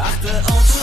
Ach te oczy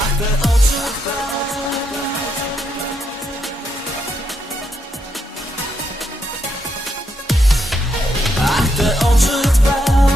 Ach te oczy Ach te oczy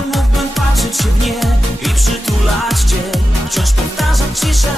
Mógłbym patrzeć się w nie I przytulać cię. Wciąż powtarzam ciszę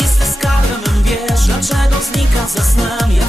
Jesteś skarbem, wiesz Dlaczego znika ze snem. Ja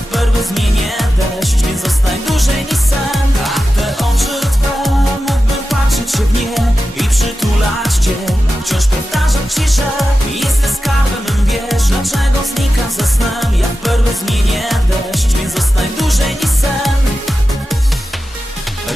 uciekam za snem Jak perłę zmienię deszcz Więc zostań dłużej niż sen.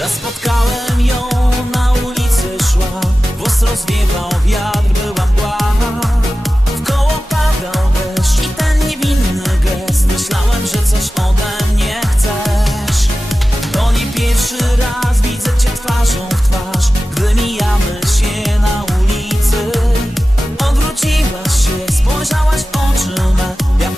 Raz spotkałem ją na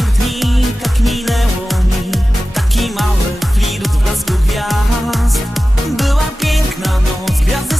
Tak Taki mały flirt w blasku gwiazd. Była piękna noc, gwiazdy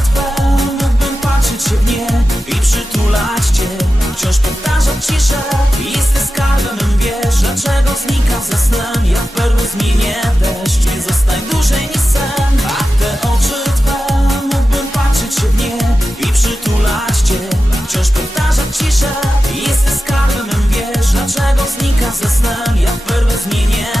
нам, я вырву с меня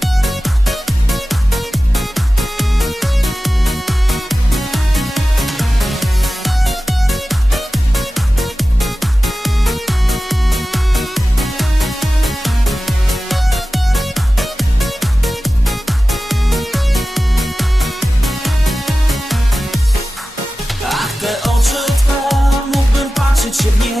się w nie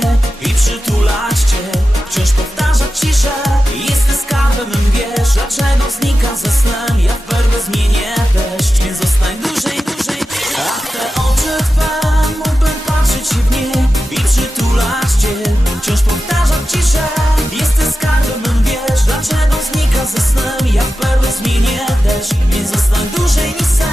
i przytulać cię. Wciąż powtarzać ci, że jesteś skarbem, wiesz Dlaczego znika ze snem, ja w perłę zmienię deszcz Nie zostań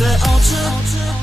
的傲娇。